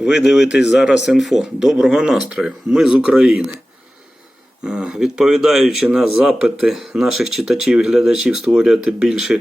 Ви дивитесь зараз інфо. Доброго настрою. Ми з України. Е, Відповідаючи на запити наших читачів і глядачів створювати більше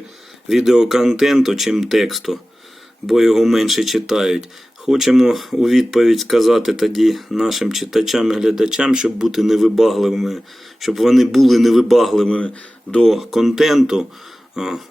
відеоконтенту, чим тексту, бо його менше читають. Хочемо у відповідь сказати тоді нашим читачам і глядачам, щоб бути невибагливими, щоб вони були невибагливими до контенту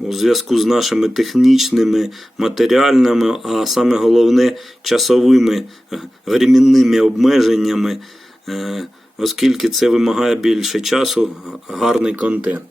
у зв'язку з нашими технічними, матеріальними, а саме головне часовими е, временними обмеженнями, е, оскільки це вимагає більше часу, гарний контент.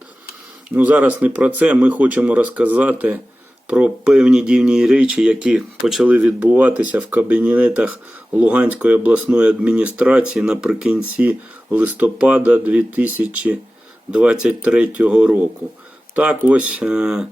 Ну, зараз не про це. Ми хочемо розказати про певні дивні речі, які почали відбуватися в кабінетах Луганської обласної адміністрації наприкінці листопада 2023 року. Так, ось е,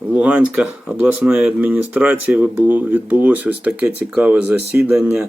Луганська обласної адміністрації відбулося ось таке цікаве засідання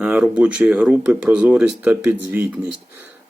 е, робочої групи Прозорість та підзвітність,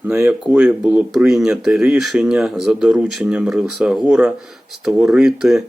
на якої було прийнято рішення за дорученням Рилсагора створити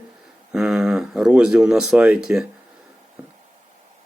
е, розділ на сайті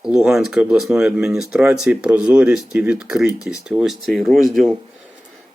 Луганської обласної адміністрації Прозорість і відкритість. Ось цей розділ,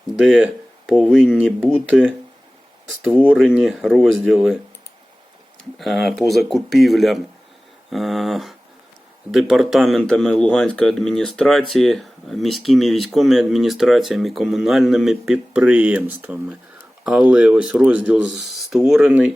де повинні бути створені розділи е, по закупівлям е, департаментами Луганської адміністрації, міськими військовими адміністраціями, комунальними підприємствами. Але ось розділ створений,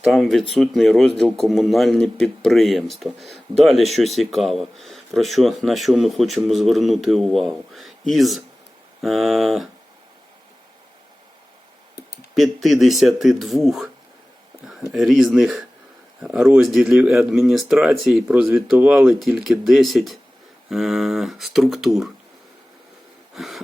там відсутній розділ комунальні підприємства. Далі що цікаво, про що, на що ми хочемо звернути увагу. Із е, 52 різних розділів адміністрації прозвітували тільки 10 е, структур.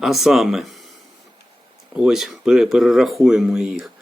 А саме, ось перерахуємо їх.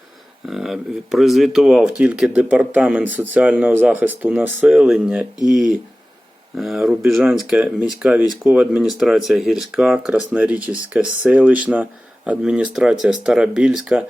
Е, Прозвітував тільки Департамент соціального захисту населення і е, Рубіжанська міська військова адміністрація, Гірська, Краснорічська селищна адміністрація, Старобільська,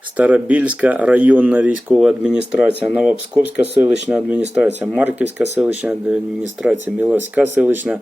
Старобільська районна військова адміністрація, Новопсковська селищна адміністрація, Марківська селищна адміністрація, Міловська селищна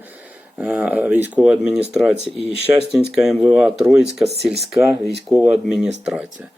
е, військова адміністрація і Щастінська МВА, Троїцька сільська військова адміністрація.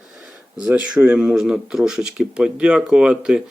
За що їм можна трошечки подякувати.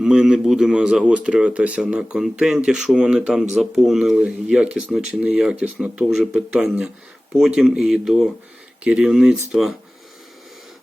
Ми не будемо загострюватися на контенті, що вони там заповнили, якісно чи неякісно, то вже питання потім і до керівництва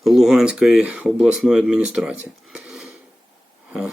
Луганської обласної адміністрації.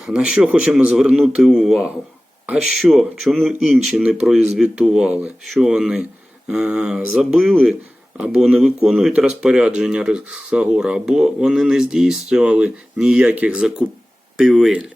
На що хочемо звернути увагу? А що, чому інші не прозвітували? Що вони е, забили або не виконують розпорядження Рексагора, або вони не здійснювали ніяких закупівель.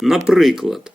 Наприклад,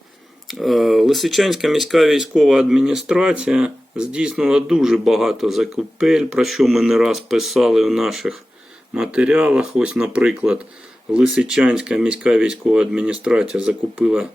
е, Лисичанська міська військова адміністрація здійснила дуже багато закупель, про що ми не раз писали у наших матеріалах. Ось, наприклад, Лисичанська міська військова адміністрація закупила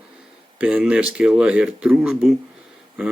піонерський лагерь Дружбу е,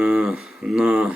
на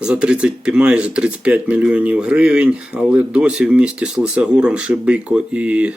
за 30, майже 35 мільйонів гривень, але досі в місті з Лисогором Шибико і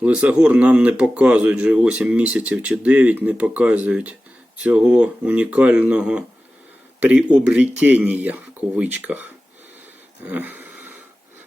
Лисогор нам не показують вже 8 місяців чи 9, не показують цього унікального приобретення в кавичках е,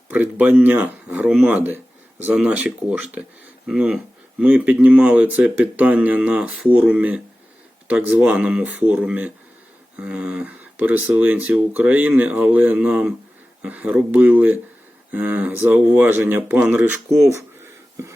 придбання громади за наші кошти. Ну, ми піднімали це питання на форумі, так званому форумі е, переселенців України, але нам робили е, зауваження пан Ришков,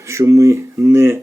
що ми не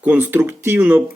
конструктивно е,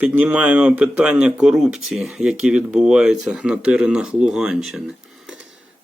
піднімаємо питання корупції, які відбуваються на теренах Луганщини.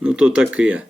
Ну, то таке.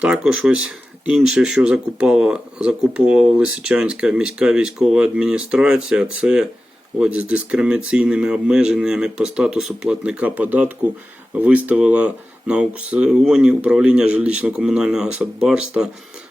Також ось інше, що закупала, закупувала Лисичанська міська військова адміністрація, це от з дискримінаційними обмеженнями по статусу платника податку виставила на аукціоні управління жилищно-комунального господарства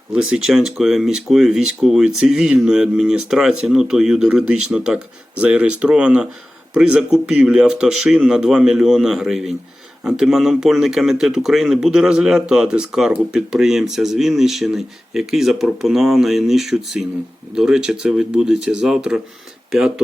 Лисичанської міської військової цивільної адміністрації, ну то юридично так зареєстровано, при закупівлі автошин на 2 мільйона гривень. Антимонопольний комітет України буде розглядати скаргу підприємця з Віннищини, який запропонував найнижчу ціну. До речі, це відбудеться завтра, 5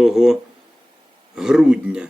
грудня.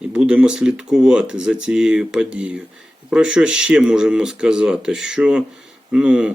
І будемо слідкувати за цією подією. Про що ще можемо сказати? Що ну,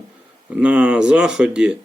на Заході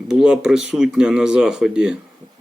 була присутня на Заході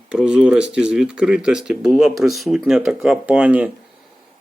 прозорості з відкритості, була присутня така пані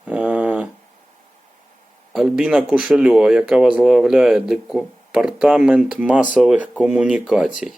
е, Альбіна Кушельова, яка возглавляє департамент масових комунікацій.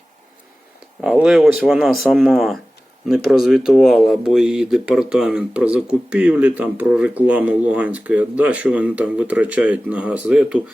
Але ось вона сама не прозвітувала, або її департамент про закупівлі, там, про рекламу Луганської ОДА, що вони там витрачають на газету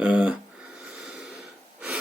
е,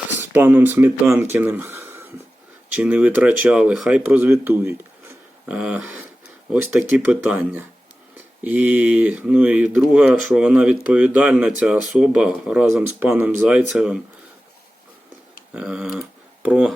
з паном Сметанкіним. Чи не витрачали, хай прозвітують. Е, ось такі питання. І, ну, і друга, що вона відповідальна, ця особа разом з паном Зайцевим е, про,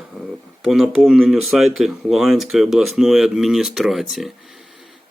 по наповненню сайту Луганської обласної адміністрації.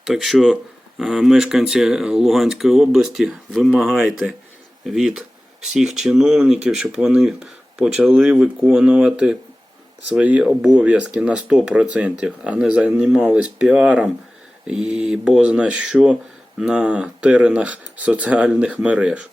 Так що е, мешканці Луганської області вимагайте від всіх чиновників, щоб вони почали виконувати свої обов'язки на 100%, а не займались піаром і бозна що на теренах соціальних мереж.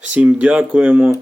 Всім дякуємо,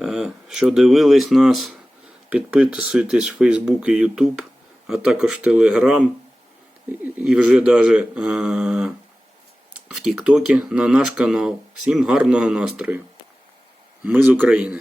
е, що дивились нас. Підписуйтесь в Facebook і YouTube, а також в Telegram і вже даже е, в TikTok на наш канал. Всім гарного настрою. Ми з України.